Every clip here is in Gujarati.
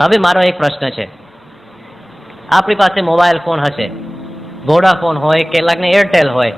હવે મારો એક પ્રશ્ન છે. આપણી પાસે મોબાઈલ ફોન હશે. વોડાફોન હોય કેટલાકને એરટેલ હોય.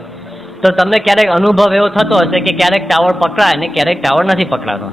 તો તમને ક્યારેક અનુભવ એવો થતો હશે કે ક્યારેક ટાવર પકડાય ને ક્યારેક ટાવર નથી પકડાતો.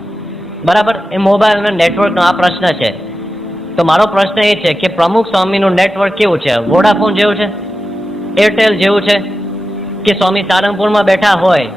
બરાબર? એ મોબાઈલ અને નેટવર્કનો આ પ્રશ્ન છે. તો મારો પ્રશ્ન એ છે કે પ્રમુખ સ્વામીનું નેટવર્ક કેવું છે? વોડાફોન જેવું છે? એરટેલ જેવું છે? કે સ્વામી સારંગપુરમાં બેઠા હોય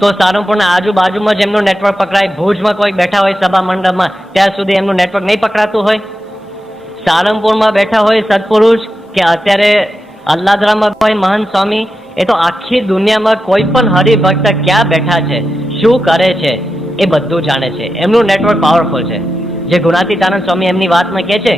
તો સારંગપુરના આજુબાજુમાં જ એમનું નેટવર્ક પકડાય. ભુજમાં કોઈ બેઠા હોય સભા મંડળમાં ત્યાં સુધી એમનું નેટવર્ક નહીં પકડાતું હોય. સારંગપુરમાં બેઠા હોય સત્પુરુષ, કે અત્યારે અલ્લાદરામાં હોય મહાન સ્વામી, એ તો આખી દુનિયામાં કોઈ પણ હરિભક્ત ક્યાં બેઠા છે, શું કરે છે, એ બધું જાણે છે. એમનું નેટવર્ક પાવરફુલ છે. જે ગુણાતીતાનંદ સ્વામી એમની વાતમાં કહે છે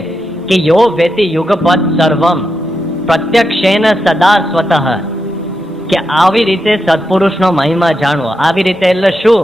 કે, યો વેતી યુગપત સર્વમ, પ્રત્યક્ષેન સદા સ્વતઃ. કે આવી રીતે સત્પુરુષનો મહિમા જાણવો. આવી રીતે એટલે શું?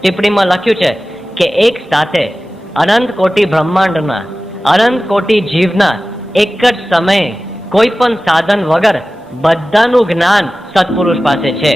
ટિપ્પણીમાં લખ્યું છે કે એક સાથે અનંત કોટી બ્રહ્માંડના, અનંત કોટી જીવના એક જ સમયે કોઈ પણ સાધન વગર બધાનું જ્ઞાન સત્પુરુષ પાસે છે.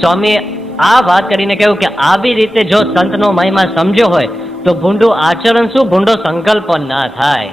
સ્વામી આ વાત કરીને કહ્યું કે આવી રીતે જો સંતનો મહિમા સમજ્યો હોય, તો ભૂંડું આચરણ શું? ભૂંડો સંકલ્પ ના થાય.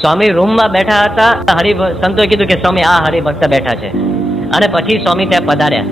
સ્વામી રૂમમાં બેઠા હતા હરિ સંતોએ કીધું કે સ્વામી, આ હરિભક્ત બેઠા છે. અને પછી સ્વામી ત્યાં પધાર્યા.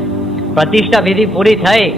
પ્રતિષ્ઠા વિધિ પૂરી થઈ,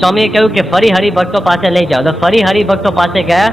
સ્વામીએ કહ્યું કે ફરી હરિભક્તો પાસે લઈ જાઓ. તો ફરી હરિભક્તો પાસે ગયા,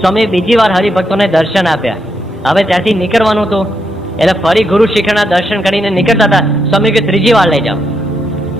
સ્વામીએ બીજી વાર હરિભક્તોને દર્શન આપ્યા. હવે ત્યાંથી નીકળવાનું હતું. એટલે ફરી ગુરુ શિખરના દર્શન કરીને નીકળતા હતા. સ્વામી કે ત્રીજી વાર લઈ જાઓ.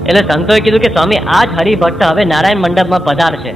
એટલે સંતોએ કીધું કે, સ્વામી આ જ હરિભક્ત હવે નારાયણ મંડપમાં પધારશે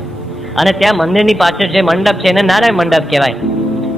અને ત્યાં મંદિરની પાછળ જે મંડપ છે, એને નારાયણ મંડપ કહેવાય.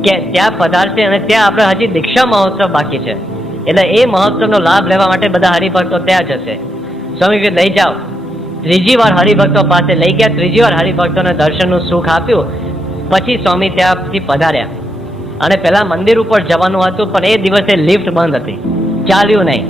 કે ત્યાં પધારશે અને ત્યાં આપણે હજી દીક્ષા મહોત્સવ બાકી છે. એટલે એ મહોત્સવનો લાભ લેવા માટે બધા હરિભક્તો ત્યાં જશે સ્વામી લઈ જાઓ. ત્રીજી વાર હરિભક્તો પાસે લઈ ગયા. ત્રીજી વાર હરિભક્તોને દર્શનનું સુખ આપ્યું. પછી સ્વામી ત્યાંથી પધાર્યા. અને પેલા મંદિર ઉપર જવાનું હતું, પણ એ દિવસે લિફ્ટ બંધ હતી. ચાલ્યું નહીં.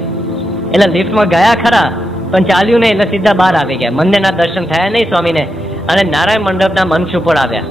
એટલે લિફ્ટમાં ગયા ખરા, પણ ચાલ્યું નહીં એટલે સીધા બહાર આવી ગયા. મંદિરના દર્શન થયા નહીં સ્વામીને. અને નારાયણ મંડપના મંચ ઉપર આવ્યા.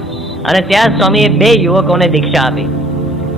અને ત્યાં સ્વામીએ બે યુવકોને દીક્ષા આપી.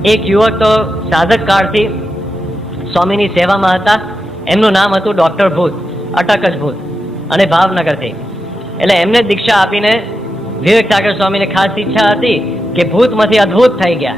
એક યુવક તો સાધક કાળથી સ્વામીની સેવામાં હતા. એમનું નામ હતું ડૉક્ટર ભૂત, અટક જ ભૂત, અને ભાવનગરથી એટલે એમને દીક્ષા આપીને વિવેક ઠાકર સ્વામીને ખાસ ઈચ્છા હતી કે ભૂતમાંથી અદ્ભુત થઈ ગયા.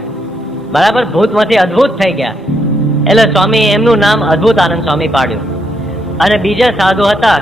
બરાબર, ભૂતમાંથી અદ્ભુત થઈ ગયા. એટલે સ્વામી એમનું નામ અદ્ભુત આનંદ સ્વામી પાડ્યું. અને બીજા સાધુ હતા,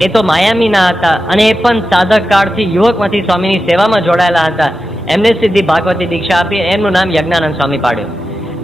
એ તો માયામીના હતા, અને એ પણ સાધક કાળથી યુવકમાંથી સ્વામીની સેવામાં જોડાયેલા હતા. એમને સિદ્ધિ ભાગવતી દીક્ષા આપી, એમનું નામ યજ્ઞાનંદ સ્વામી પાડ્યું.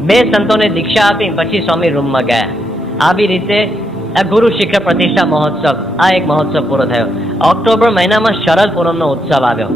બે સંતોને દીક્ષા આપી પછી સ્વામી રૂમમાં ગયા. આવી રીતે આ ગુરુ શિખર પ્રતિષ્ઠા મહોત્સવ, આ એક મહોત્સવ પૂરો થયો. ઓક્ટોબર મહિનામાં શરદ પૂનમનો ઉત્સવ આવ્યો.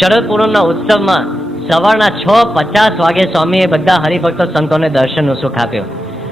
શરદ પૂનમના ઉત્સવમાં સવારના છ પચાસ વાગે સ્વામીએ બધા હરિભક્તો સંતોને દર્શનનું સુખ આપ્યું.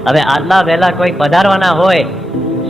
હવે આટલા વહેલા કોઈ પધારવાના હોય,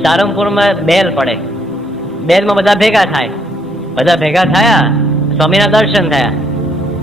સારંગપુરમાં બેલ પડે. બેલમાં બધા ભેગા થાય. બધા ભેગા થયા, સ્વામીના દર્શન થયા.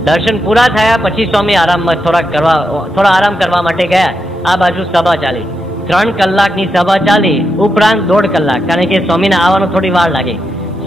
દર્શન પૂરા થયા, પછી સ્વામી આરામમાં થોડાક કરવા, થોડા આરામ કરવા માટે ગયા. આ બાજુ સભા ચાલી. ત્રણ કલાકની સભા ચાલી, ઉપરાંત દોઢ કલાક, કારણ કે સ્વામીને આવવાનું થોડી વાર લાગી.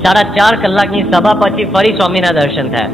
સાડા ચાર કલાકની સભા પછી ફરી સ્વામીના દર્શન થયા.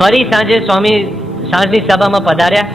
ફરી સાંજે સ્વામી સાંજની સભામાં પધાર્યા.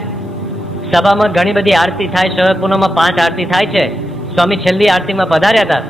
સભામાં ઘણી બધી આરતી થાય, શરદ પાંચ આરતી થાય છે. સ્વામી છેલ્લી આરતીમાં પધાર્યા હતા.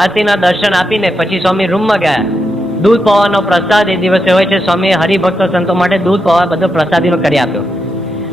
આરતીના દર્શન આપીને પછી સ્વામી રૂમમાં ગયા. દૂધ પવાનો પ્રસાદ એ દિવસે હોય છે. સ્વામીએ હરિભક્તો સંતો માટે દૂધ પવા બધો પ્રસાદીનો કરી આપ્યો.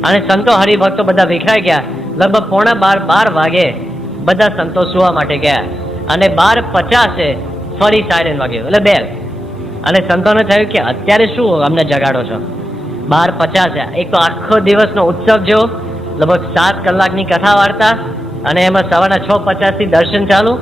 અને સંતો હરિભક્તો બધા વિખરાઈ ગયા. લગભગ પોણા બાર બાર વાગે બધા સંતો સુવા માટે ગયા. અને બાર પચાસે ફરી સાયરન વાગ્યો. એટલે બેલ. અને સંતોને થયું કે અત્યારે શું અમને જગાડો છો? બાર પચાસ. એક તો આખો દિવસનો ઉત્સવ જો લગભગ સાત કલાકની કથા વાર્તા. અને એમાં સવારના છ પચાસથી દર્શન ચાલુ.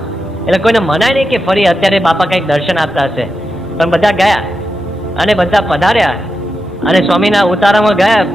એટલે કોઈને મનાય નહીં કે ફરી અત્યારે બાપા કંઈક દર્શન આપતા હશે. પણ બધા ગયા અને બધા પધાર્યા. અને સ્વામીના ઉતારામાં ગયા.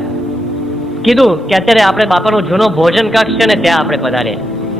કીધું કે અત્યારે આપણે બાપાનો જૂનો ભોજન કક્ષ છે ને ત્યાં આપણે પધારીએ.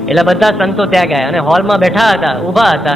એટલે બધા સંતો ત્યાં ગયા અને હોલમાં બેઠા હતા, ઊભા હતા.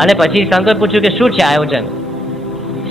અને પછી સંતોએ પૂછ્યું કે શું છે આયોજન?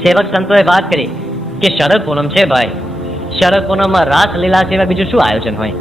સેવક સંતોએ વાત કરી કે શરદ પૂનમ છે ભાઈ. શરદ પૂનમમાં રાસ લીલા સિવાય બીજું શું આયોજન હોય?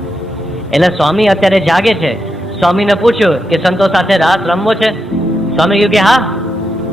એટલે સ્વામી અત્યારે જાગે છે. સ્વામીને પૂછ્યું કે સંતો સાથે રાસ રમવો છે? સ્વામી કહ્યું કે હા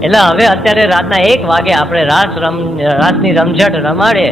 એટલે હવે અત્યારે રાતના એક વાગે આપણે રાસ રમ રાસની રમઝટ રમાડીએ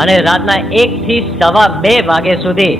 અને રાતના એકથી સવા બે વાગે સુધી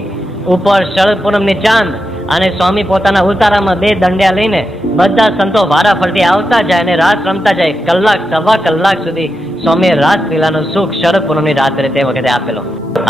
ઉપર શરદ પૂનમની ચાંદ અને સ્વામી પોતાના ઉતારામાં બે દંડિયા લઈને બધા સંતો વારા ફરતી આવતા જાય અને રાસ રમતા જાય કલાક, સવા કલાક સુધી સ્વામીએ રાસ લીલાનો સુખ શરદ પૂનમની રાત્રે તે વખતે આપેલો.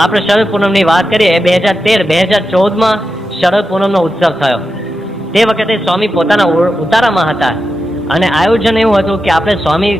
આપણે શરદ પૂનમની વાત કરીએ બે હજાર તેર, બે હજાર ચૌદમાં શરદ પૂનમનો ઉત્સવ થયો. તે વખતે સ્વામી પોતાના ઉતારામાં હતા. અને આયોજન એવું હતું કે આપણે સ્વામી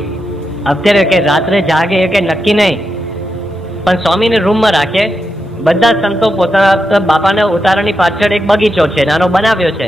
અત્યારે કે રાત્રે જાગે કંઈ નક્કી નહીં, પણ સ્વામીને રૂમમાં રાખે. બધા સંતો પોતાના બાપાના ઉતારાની પાછળ એક બગીચો છે, નાનો બનાવ્યો છે.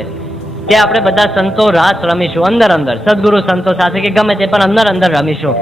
ત્યાં આપણે બધા સંતો રાસ રમીશું, અંદર અંદર. સદગુરુ સંતો સાથે કે ગમે તે પણ અંદર અંદર રમીશું.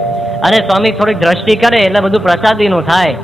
અને સ્વામી થોડીક દ્રષ્ટિ કરે એટલે બધું પ્રસાદીનું થાય.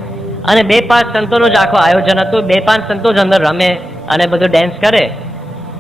અને બે પાંચ સંતોનું જ આખું આયોજન હતું, બે પાંચ સંતો જ અંદર રમે અને બધું ડેન્સ કરે.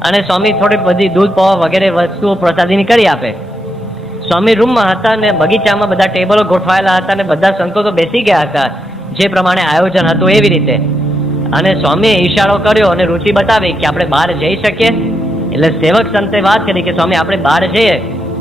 અને સ્વામી થોડીક બધી દૂધ, પૌવા વગેરે વસ્તુઓ પ્રસાદીની કરી આપે. સ્વામી રૂમમાં હતા ને બગીચામાં બધા ટેબલો ગોઠવાયેલા હતા અને બધા સંતો તો બેસી ગયા હતા, જે પ્રમાણે આયોજન હતું એવી રીતે. અને સ્વામીએ ઈશારો કર્યો અને રુચિ બતાવી કે આપણે બહાર જઈ શકીએ. એટલે સેવક સંતે વાત કરી કે સ્વામી, આપણે બહાર જઈએ.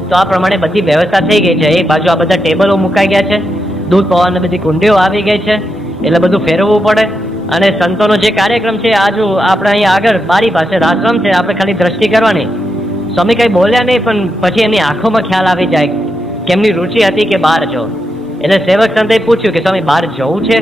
તો આ પ્રમાણે બધી વ્યવસ્થા થઈ ગઈ છે. એક બાજુ આ બધા ટેબલો મુકાઈ ગયા છે. દૂધ પવાની બધી કુંડીઓ આવી ગઈ છે. એટલે બધું ફેરવવું પડે. અને સંતોનો જે કાર્યક્રમ છે, આજુ આપણે અહીંયા આગળ બારી પાસે રાશ્રમ છે, આપણે ખાલી દ્રષ્ટિ કરવાની. સ્વામી કંઈ બોલ્યા નહીં, પણ પછી એમની આંખોમાં ખ્યાલ આવી જાય કે એમની રુચિ હતી કે બહાર જો એટલે સેવક સંતે પૂછ્યું કે, સ્વામી, બહાર જવું છે?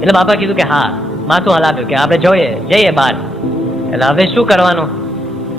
એટલે બાપા કીધું કે, હા, માથું હલાવ્યું કે, આપણે જોઈએ, જઈએ બહાર. એટલે હવે શું કરવાનું?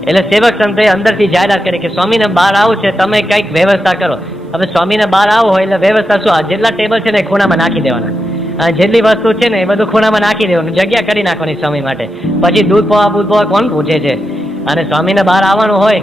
એટલે સેવક સંતે અંદરથી જાહેરાત કરી કે, સ્વામીને બહાર આવું છે, તમે કંઈક વ્યવસ્થા કરો. હવે સ્વામીને બહાર આવો હોય એટલે વ્યવસ્થા શું? જેટલા ટેબલ છે ને ખૂણામાં નાખી દેવાના. જેટલી વસ્તુ છે ને એ બધું ખૂણામાં નાખી દેવાનું, જગ્યા કરી નાખવાની સ્વામી માટે. પછી દૂધ પવા બૂધ પવા કોણ પૂછે છે? અને સ્વામીને બહાર આવવાનું હોય,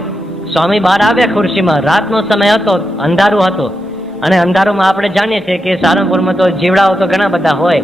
સ્વામી બહાર આવ્યા ખુરશીમાં. રાતનો સમય હતો, અંધારું હતું. અને અંધારોમાં આપણે જાણીએ છીએ કે સારંગપુરમાં તો જીવડાઓ તો ઘણા બધા હોય.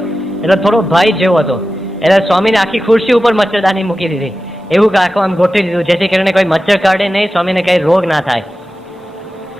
એટલે થોડો ભય જેવો હતો. એટલે સ્વામીને આખી ખુરશી ઉપર મચ્છરદાની મૂકી દીધી. એવું આખું આમ ગોઠવી દીધું, જેથી કરીને કોઈ મચ્છર કાઢે નહીં, સ્વામીને કંઈ રોગ ના થાય.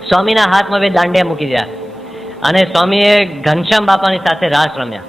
સ્વામીના હાથમાં બે દાંડિયા મૂકી દીધા. અને સ્વામીએ ઘનશ્યામ બાપાની સાથે રાસ રમ્યા.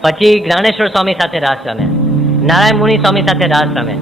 પછી જ્ઞાનેશ્વર સ્વામી સાથે રાસ રમ્યા. નારાયણ મુનિ સ્વામી સાથે રાસ રમ્યા.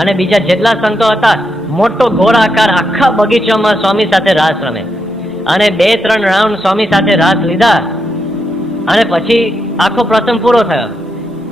અને બીજા જેટલા સંતો હતા, મોટો ગોળાકાર આખા બગીચામાં સ્વામી સાથે રાસ રમે. અને બે ત્રણ રાઉન્ડ સ્વામી સાથે રાસ લીધા. અને પછી આખો પ્રસંગ પૂરો થયો.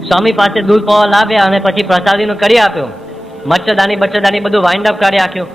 સ્વામી પાસે દૂધ પવા લાવ્યા અને પછી પ્રસાદીનું કરી આપ્યું. મચ્છરદાની બચ્છરદાની બધું વાઇન્ડ અપ કરી આપ્યું.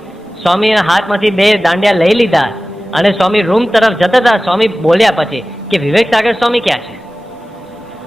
સ્વામીએ હાથમાંથી બે દાંડિયા લઈ લીધા. અને સ્વામી રૂમ તરફ જતા હતા સ્વામી બોલ્યા પછી કે વિવેક સાગર સ્વામી ક્યાં છે?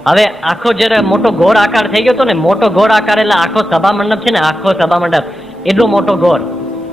હવે આખો જ્યારે મોટો ગોળ આકાર થઈ ગયો હતો ને, મોટો ગોળ આકાર એટલે આખો સભા મંડપ છે ને, આખો સભા મંડપ, એટલો મોટો ગોળ,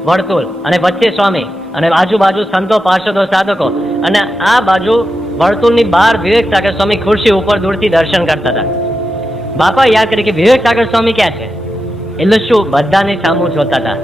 વર્તુળ, અને વચ્ચે સ્વામી, અને આજુબાજુ સંતો, પાર્ષદો, સાધકો, અને આ બાજુ વર્તુળની બહાર વિવેક સાગર સ્વામી ખુરશી ઉપર દૂરથી દર્શન કરતા હતા. બાપા યાદ કરી કે વિવેક સાગર સ્વામી ક્યાં છે? એટલે શું, બધાની સામું જોતા હતા.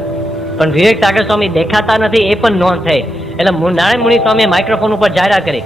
પણ વિવેક સાગર સ્વામી દેખાતા નથી, એ પણ નોંધ થઈ. એટલે નારાયણ મુનિ સ્વામીએ માઇક્રોફોન ઉપર જાહેરાત કરી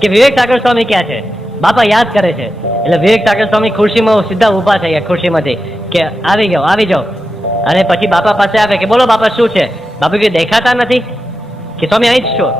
કે વિવેક ઠાકર સ્વામી ક્યાં છે? બાપા યાદ કરે છે. એટલે વિવેક ઠાકર સ્વામી ખુરશીમાં સીધા ઊભા થઈ ગયા ખુરશીમાંથી કે આવી જાઓ આવી જાઓ. અને પછી બાપા પાસે આવે કે બોલો બાપા, શું છે? બાપુ કે દેખાતા નથી કે સ્વામી અહીં જ છો.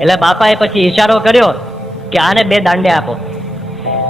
એટલે બાપાએ પછી ઈશારો કર્યો કે આને બે દાંડે આપો.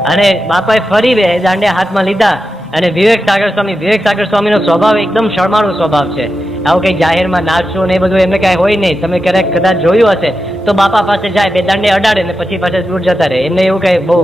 અને બાપાએ ફરી બે દાંડે હાથમાં લીધા અને વિવેક સાગર સ્વામી, વિવેક સાગર સ્વામીનો સ્વભાવ એકદમ શરમાળો સ્વભાવ છે. આવું કંઈ જાહેરમાં નાચવું ને એ બધું એમને કાંઈ હોય નહીં. તમે ક્યારેક કદાચ જોયું હશે તો બાપા પાસે જાય, બે દાંડે અડાડે ને પછી પાસે દૂર જતા રહે. એમને એવું કંઈ બહુ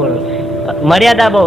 મર્યાદા બહુ,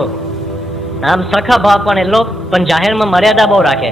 આમ સખા ભાવ પણ એટલો, પણ જાહેરમાં મર્યાદા બહુ રાખે.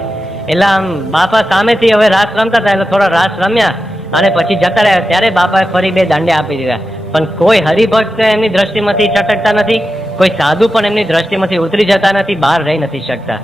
એટલે આમ બાપા સામેથી હવે રાસ રમતા હતા, એટલે થોડા રાસ રમ્યા અને પછી જતા રહ્યા. ત્યારે બાપાએ ફરી બે દાંડે આપી દીધા. પણ કોઈ હરિભક્ત એમની દ્રષ્ટિમાંથી ચટકતા નથી. કોઈ સાધુ પણ એમની દ્રષ્ટિમાંથી ઉતરી જતા નથી, બહાર રહી નથી શકતા.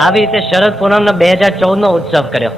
આવી રીતે શરદ પૂનમનો બે હજાર ચૌદનો ઉત્સવ કર્યો.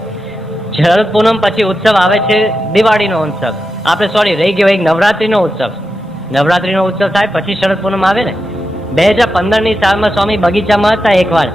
શરદ પૂનમ પછી ઉત્સવ આવે છે દિવાળીનો ઉત્સવ. આપણે સોરી, રહી ગયો એક નવરાત્રીનો ઉત્સવ. નવરાત્રીનો ઉત્સવ થાય, પછી શરદ પૂનમ આવે ને. બે હજાર પંદરની સાલમાં સ્વામી બગીચામાં હતા એકવાર.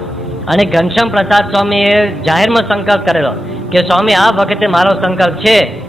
અને ઘનશ્યામ પ્રસાદ સ્વામીએ જાહેરમાં સંકલ્પ કરેલો કે, સ્વામી, આ વખતે મારો સંકલ્પ છે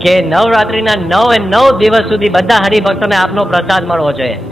કે નવરાત્રિના નવ એ નવ દિવસ સુધી બધા હરિભક્તોને આપનો પ્રસાદ મળવો જોઈએ.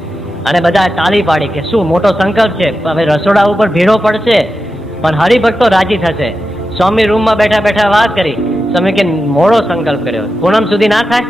અને બધા તાળી પાડી કે શું મોટો સંકલ્પ છે? હવે રસોડા ઉપર ભીડો પડશે, પણ હરિભક્તો રાજી થશે. સ્વામી રૂમમાં બેઠા બેઠા વાત કરી. સ્વામી કે, મોડો સંકલ્પ કર્યો. પૂનમ સુધી ના થાય?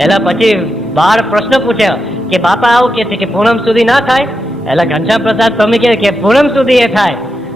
એટલે પછી બાર પ્રશ્ન પૂછ્યો કે, બાપા, આવું કે છે કે પૂનમ સુધી ના થાય? એટલે ઘનશ્યામ પ્રસાદ સ્વામી કહે કે, પૂનમ સુધી એ થાય.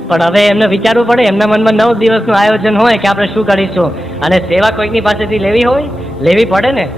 પણ હવે એમને વિચારવું પડે, એમના મનમાં નવ દિવસનું આયોજન હોય કે આપણે શું કરીશું? અને સેવા કોઈકની પાસેથી લેવી હોય? લેવી પડે ને?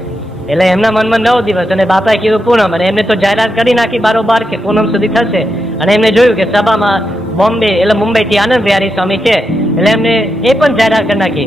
એટલે એમના મનમાં નવ દિવસ અને બાપાએ કીધું પૂનમ અને એમને તો જાહેરાત કરી નાખી બારોબાર કે પૂનમ સુધી થશે. અને એમને જોયું કે સભામાં બોમ્બે એટલે મુંબઈથી આનંદ વિહારી સ્વામી છે. એટલે એમને એ પણ જાહેરાત કરી નાખી.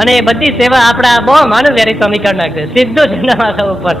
અને બધી સેવા આપણા બહુ આનંદ વિહારી સ્વામી કરી નાખશે. સીધું જ ઉપર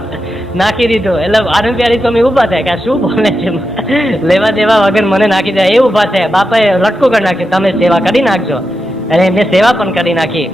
નાખી દીધો. એટલે આનંદ વિહારી સ્વામી ઊભા થાય કે આ શું બોલે છે? લેવા દેવા વગર મને નાખી દે. એ ઊભા થયા. બાપાએ લટકું કરી નાખ્યો. તમે સેવા કરી નાખજો. અને એમને સેવા પણ કરી નાખી.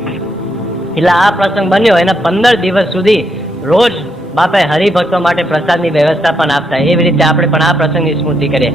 એટલે આ પ્રસંગ બન્યો. એના પંદર દિવસ સુધી રોજ બાપે હરિભક્તો માટે પ્રસાદની વ્યવસ્થા પણ આપતા એવી રીતે આપણે પણ આ પ્રસંગની સ્મૃતિ કરીએ.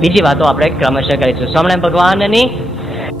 બીજી વાતો આપણે ક્રમશઃ કરીશું. સ્વામિનારાયણ ભગવાનની